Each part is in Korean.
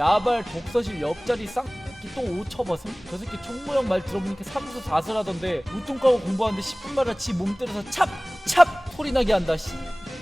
야발 독서실 옆자리 쌍끼 또 오처벗음? 저 새끼 총무형 말 들어보니까 삼수 사슬하던데 우뚱 까고 공부하는데 10분 마다 지 몸 때려서 찹! 찹! 소리 나게 한다 씨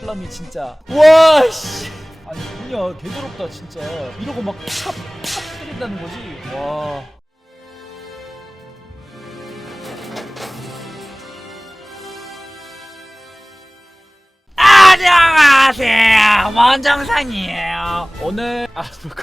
람이 진짜 와 씨. 아니 뭐냐 개더럽다 진짜 이러고 막 찹! 찹! 때린다는 거지 와 안녕하세요 원정상이에요 오늘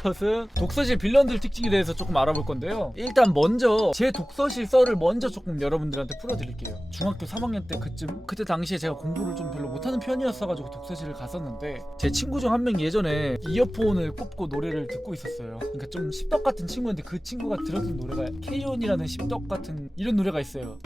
것은 독서실 빌런들 특징에 대해서 조금 알아볼 건데요. 일단 먼저 제 독서실 썰을 먼저 조금 여러분들한테 풀어드릴게요. 중학교 3학년 때 그쯤 그때 당시에 제가 공부를 좀 별로 못하는 편이었어가지고 독서실을 갔었는데 제 친구 중 한 명 예전에 이어폰을 꼽고 노래를 듣고 있었어요. 그러니까 좀 십덕 같은 친구인데 그 친구가 들었던 노래가 K-ON이라는 십덕 같은 이런 노래가 있어요.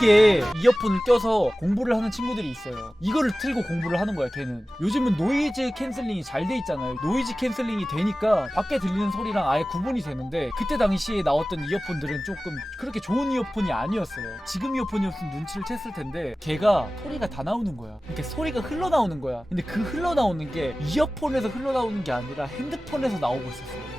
이게 이어폰을 껴서 공부를 하는 친구들이 있어요. 이거를 틀고 공부를 하는 거야, 걔는. 요즘은 노이즈 캔슬링이 잘 돼 있잖아요. 노이즈 캔슬링이 되니까 밖에 들리는 소리랑 아예 구분이 되는데 그때 당시에 나왔던 이어폰들은 조금 그렇게 좋은 이어폰이 아니었어요. 지금 이어폰이었으면 눈치를 챘을 텐데 걔가 소리가 다 나오는 거야. 그러니까 소리가 흘러나오는 거야. 근데 그 흘러나오는 게 이어폰에서 흘러나오는 게 아니라 핸드폰에서 나오고 있었어요.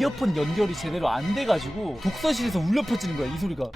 이어폰 연결이 제대로 안 돼가지고 독서실에서 울려 퍼지는 거야, 이 소리가.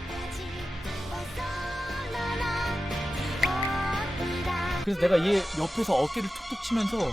그래서 내가 얘 옆에서 어깨를 툭툭 치면서 야,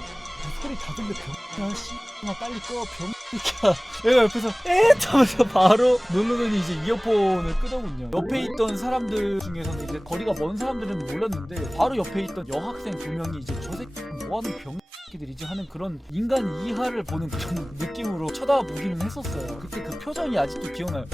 소리 다 들려 병야 씨마 빨리 꺼 병이야. 얘가 옆에서 에? 하면서 바로 누르더니 이제 이어폰을 끄더군요. 옆에 있던 사람들 중에서는 이제 거리가 먼 사람들은 몰랐는데 바로 옆에 있던 여학생 두 명이 이제 저 새끼 뭐하는 병 새끼들이지 하는 그런 인간 이하를 보는 그런 느낌으로 쳐다보기는 했었어요. 그때 그 표정이 아직도 기억나요.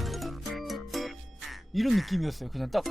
이런 느낌이었어요. 그냥 딱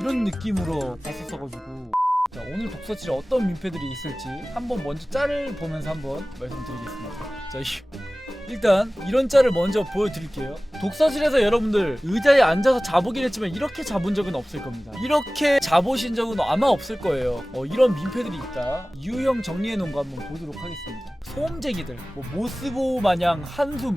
이런 느낌으로 봤었어가지고. 자 오늘 독서실에 어떤 민폐들이 있을지 한번 먼저 짤을 보면서 한번 말씀드리겠습니다. 자 이- 일단 이런 짤을 먼저 보여드릴게요 독서실에서 여러분들 의자에 앉아서 자보긴 했지만 이렇게 자본 적은 없을 겁니다. 이렇게 자보신 적은 아마 없을 거예요. 어, 이런 민폐들이 있다. 유형 정리해 놓은 거 한번 보도록 하겠습니다. 소음쟁이들 뭐 모스보 마냥 한숨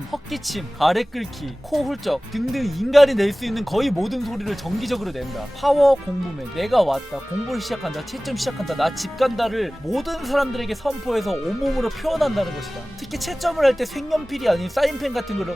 헛기침 가래 끓기 코 훌쩍 등등 인간이 낼 수 있는 거의 모든 소리를 정기적으로 낸다. 파워 공부맨 내가 왔다 공부를 시작한다 채점 시작한다 나 집 간다를 모든 사람들에게 선포해서 온몸으로 표현한다는 것이다. 특히 채점을 할 때 색연필이 아닌 사인펜 같은 거로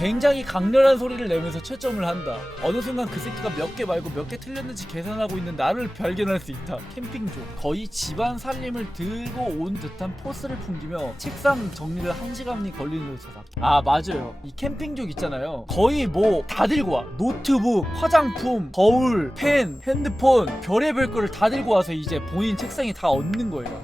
굉장히 강렬한 소리를 내면서 채점을 한다. 어느 순간 그 새끼가 몇 개 말고 몇 개 틀렸는지 계산하고 있는 나를 발견할 수 있다. 캠핑족. 거의 집안 살림을 들고 온 듯한 포스를 풍기며 책상 정리를 한 시간이 걸리는 요소다. 아 맞아요. 이 캠핑족 있잖아요. 거의 뭐 다 들고 와. 노트북, 화장품, 거울, 펜, 핸드폰, 별의별 거를 다 들고 와서 이제 본인 책상에 다 얹는 거예요.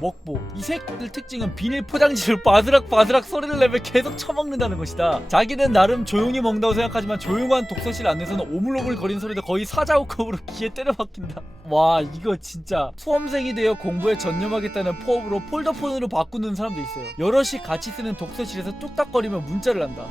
먹보. 이 새끼들 특징은 비닐 포장지를 바스락 바스락 소리를 내며 계속 처먹는다는 것이다. 자기는 나름 조용히 먹는다고 생각하지만 조용한 독서실 안에서는 오물오물 거리는 소리도 거의 사자우컵으로 귀에 때려박힌다. 와 이거 진짜 수험생이 되어 공부에 전념하겠다는 포업으로 폴더폰으로 바꾸는 사람도 있어요. 여럿이 같이 쓰는 독서실에서 뚝딱거리며 문자를 한다.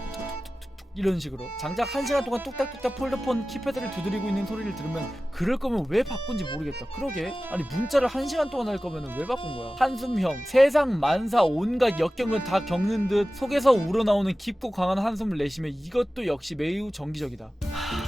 이런 식으로 장작 한 시간 동안 뚝딱뚝딱 폴더폰 키패드를 두드리고 있는 소리를 들으면 그럴 거면 왜 바꾼지 모르겠다. 그러게. 아니 문자를 한 시간 동안 할 거면 왜 바꾼 거야? 한숨형 세상 만사 온갖 역경을 다 겪는 듯 속에서 우러나오는 깊고 강한 한숨을 내쉬며 이것도 역시 매우 정기적이다. 하,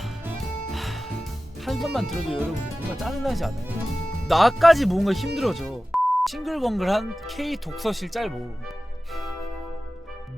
한숨만 들어도 여러분 뭔가 짜증나지 않아요? 나까지 뭔가 힘들어져. 싱글벙글한 K 독서실 짤 모음.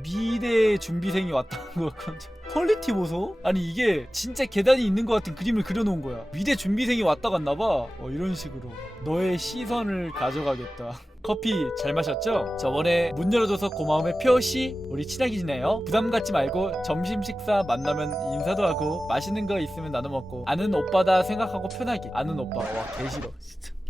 미래 준비생이 왔다는 거 같은데 퀄리티 보소? 아니 이게 진짜 계단이 있는 것 같은 그림을 그려놓은 거야. 미래 준비생이 왔다 갔나봐. 어 이런 식으로. 너의 시선을 가져가겠다. 커피 잘 마셨죠? 저번에 문 열어줘서 고마움의 표시. 우리 친하게 지내요. 부담 갖지 말고 점심 식사 만나면 인사도 하고 맛있는 거 있으면 나눠 먹고. 아는 오빠다 생각하고 편하게. 아는 오빠. 와 개싫어 진짜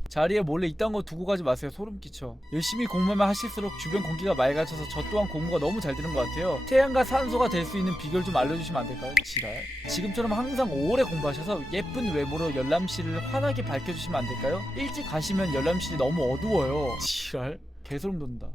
자리에 몰래 이딴 거 두고 가지 마세요. 소름 끼쳐. 열심히 공부만 하실수록 주변 공기가 맑아져서 저 또한 공부가 너무 잘 되는 것 같아요. 태양과 산소가 될 수 있는 비결 좀 알려주시면 안 될까요? 지랄. 지금처럼 항상 오래 공부하셔서 예쁜 외모로 열람실을 환하게 밝혀주시면 안 될까요? 일찍 가시면 열람실이 너무 어두워요. 지랄. 개소름 돋는다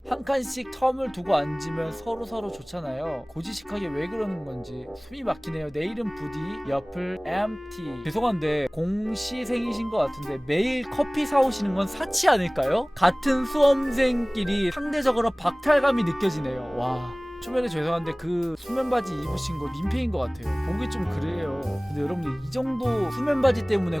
한 칸씩 텀을 두고 앉으면 서로 서로 좋잖아요. 고지식하게 왜 그러는 건지 숨이 막히네요. 내일은 부디 옆을 empty. 죄송한데 공시생이신 것 같은데 매일 커피 사오시는 건 사치 아닐까요? 같은 수험생끼리 상대적으로 박탈감이 느껴지네요. 와. 초면에 죄송한데 그 수면 바지 입으신 거 민폐인 것 같아요. 보기 좀 그래요. 근데 여러분들 이 정도 수면 바지 때문에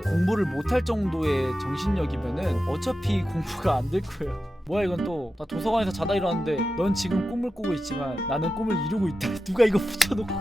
공부를 못할 정도의 정신력이면은 어차피 공부가 안 될 거예요. 뭐야 이건 또 나 도서관에서 자다 일어났는데 넌 지금 꿈을 꾸고 있지만 나는 꿈을 이루고 있다. 누가 이거 붙여놓고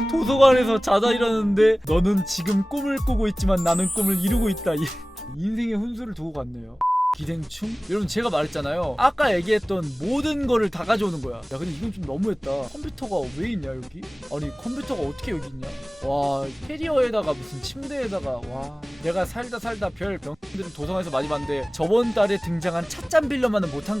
도서관에서 자다 일어났는데 너는 지금 꿈을 꾸고 있지만 나는 꿈을 이루고 있다. 이- 인생의 훈수를 두고 갔네요. 기생충? 여러분 제가 말했잖아요 아까 얘기했던 모든 거를 다 가져오는 거야 야 근데 이건 좀 너무했다 컴퓨터가 왜 있냐 여기? 아니 컴퓨터가 어떻게 여기 있냐? 와 캐리어에다가 무슨 침대에다가 와 내가 살다 살다 별 병들을 도서관에서 많이 봤는데 저번 달에 등장한 찻잔 빌려만은 못한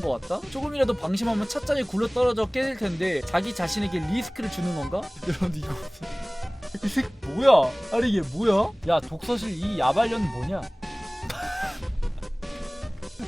것 같다? 조금이라도 방심하면 찻잔이 굴러 떨어져 깨질 텐데 자기 자신에게 리스크를 주는 건가? 여러분들 이거 이 새끼 뭐야? 아니 이게 뭐야? 야 독서실 이 야발년 뭐냐?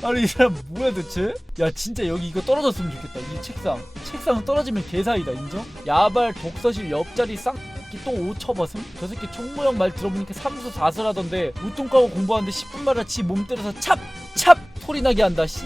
아니 이 사람 뭐야 대체? 야 진짜 여기 이거 떨어졌으면 좋겠다 이 책상 책상 떨어지면 개사이다 인정? 야발 독서실 옆자리 쌍끼 또 오처벗음? 저 새끼 총무형 말 들어보니까 삼수 사슬하던데 우통 까고 공부하는데 10분 마다 지 몸 때려서 찹! 찹! 소리 나게 한다 씨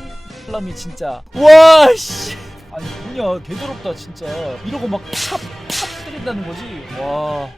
람이 진짜 와씨 아니 뭐냐 개더럽다 진짜 이러고 막 찹! 찹 때린다는 거지 와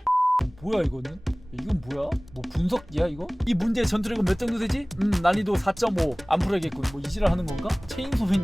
뭐야 이거는? 이건 뭐야? 뭐 분석기야 이거? 이 문제의 전투력은 몇 정도 되지? 음 난이도 4.5안 풀어야겠군 뭐 이지랄 하는 건가? 체인소맨이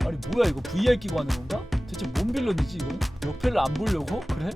아니 뭐야 이거 VR 끼고 하는 건가? 대체 뭔 빌런이지 이거? 옆에를 안 보려고? 그래?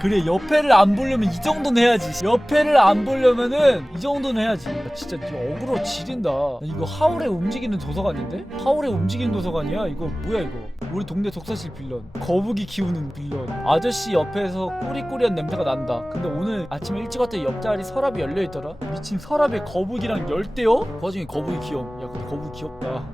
그래 옆에를 안 보려면 이 정도는 해야지. 옆에를 안 보려면은 이 정도는 해야지. 나 진짜 니 어그로 지린다. 나 이거 하울에 움직이는 도서관인데? 하울에 움직이는 도서관이야? 이거 뭐야 이거? 우리 동네 독서실 빌런. 거북이 키우는 빌런. 아저씨 옆에서 꾸리꾸리한 냄새가 난다. 근데 오늘 아침에 일찍 왔더니 옆자리 서랍이 열려있더라. 미친 서랍에 거북이랑 열대어? 그 와중에 거북이 귀여움. 야 근데 거북이 귀엽다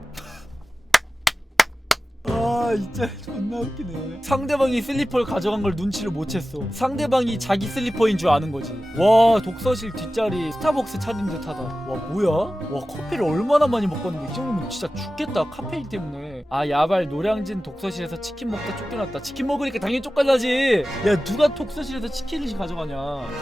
아 진짜 존나 웃기네. 상대방이 슬리퍼를 가져간 걸 눈치를 못 챘어. 상대방이 자기 슬리퍼인 줄 아는 거지. 와 독서실 뒷자리 스타벅스 차린 듯하다. 와 뭐야? 와 커피를 얼마나 많이 먹었는데 이 정도면 진짜 죽겠다 카페인 때문에. 아 야발 노량진 독서실에서 치킨 먹다 쫓겨났다. 치킨 먹으니까 당연히 쫓겨나지. 야 누가 독서실에서 치킨을 가져가냐?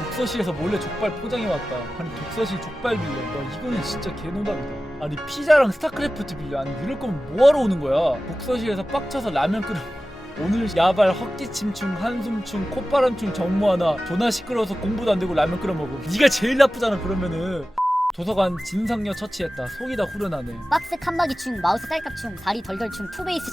독서실에서 몰래 족발 포장해 왔다. 아니 독서실 족발 빌려. 와 이거는 진짜 개노답이다 아니 피자랑 스타크래프트 빌려. 아니 이럴 거면 뭐하러 오는 거야? 독서실에서 빡쳐서 라면 끓여. 오늘 야발 헛기침충 한숨충 콧바람충 정모 하나 존나 시끄러워서 공부도 안 되고 라면 끓여 먹어. 네가 제일 나쁘잖아 그러면은 도서관 진상녀 처치했다. 속이 다 후련하네. 박스 칸막이충, 마우스 딸깍충, 다리 덜덜충, 투베이스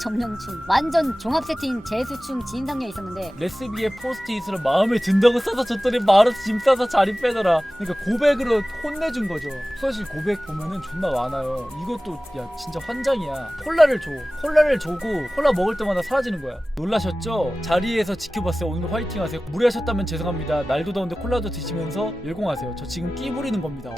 점령충, 완전 종합 세트인 재수충, 진상녀 있었는데 레스비의 포스트잇으로 마음에 든다고 써서 줬더니 말아서 짐 싸서 자리 빼더라. 그러니까 고백으로 혼내준 거죠. 사실 고백 보면은 존나 많아요. 이것도 야 진짜 환장이야. 콜라를 줘. 콜라를 줘고 콜라 먹을 때마다 사라지는 거야. 놀라셨죠? 자리에서 지켜봤어요. 오늘 화이팅 하세요. 무리하셨다면 죄송합니다. 날도 더운데 콜라도 드시면서 열공하세요. 저 지금 끼 부리는 겁니다. 와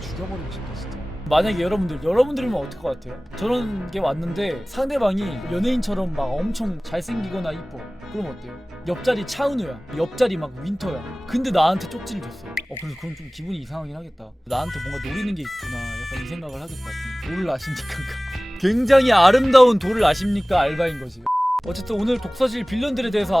죽여 싶다 진짜 만약에 여러분들 여러분들이면 어떨 것 같아요? 저런 게 왔는데 상대방이 연예인처럼 막 엄청 잘생기거나 이뻐. 그럼 어때요? 옆자리 차은우야. 옆자리 막 윈터야. 근데 나한테 쪽지를 줬어. 어 그래서 그건 좀 기분이 이상하긴 하겠다. 나한테 뭔가 노리는 게 있구나. 약간 이 생각을 하겠다. 도를 아십니까 굉장히 아름다운 도를 아십니까? 알바인 거지. 어쨌든 오늘 독서실 빌런들에 대해서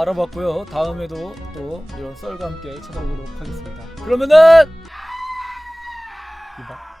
알아봤고요. 다음에도 또 이런 썰과 함께 찾아오도록 하겠습니다. 그러면은 이봐